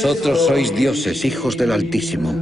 Vosotros sois dioses, hijos del Altísimo.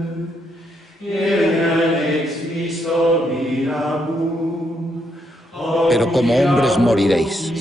Pero como hombres moriréis.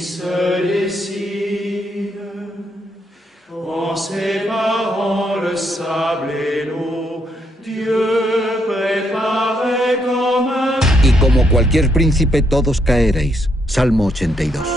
Y como cualquier príncipe todos caeréis. Salmo 82.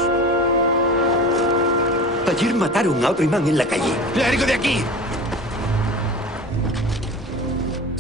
Ayer mataron a otro imán en la calle. ¡Largo de aquí!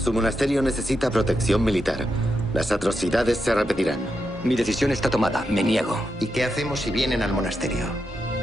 Su monasterio necesita protección militar. Las atrocidades se repetirán. Mi decisión está tomada. Me niego. ¿Y qué hacemos si vienen al monasterio?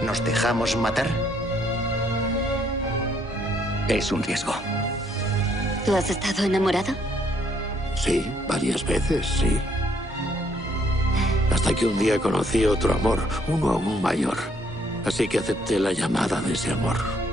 ¿Nos dejamos matar? Es un riesgo. ¿Tú has estado enamorado? Sí, varias veces, sí. Hasta que un día conocí otro amor, uno aún mayor. Así que acepté la llamada de ese amor.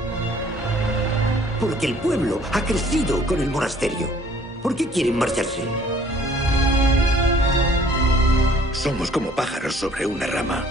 Porque el pueblo ha crecido con el monasterio. ¿Por qué quieren marcharse? Somos como pájaros sobre una rama.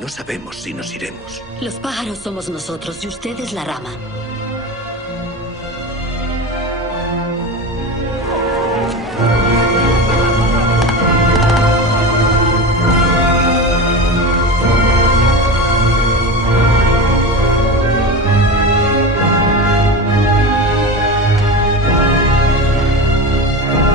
No sabemos si nos iremos. Los pájaros somos nosotros y usted es la rama.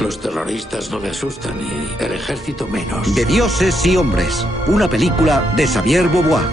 Los terroristas no me asustan y el ejército menos. De dioses y hombres. Una película de Xavier Beauvoir.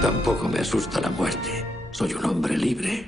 Tampoco me asusta la muerte. Soy un hombre libre.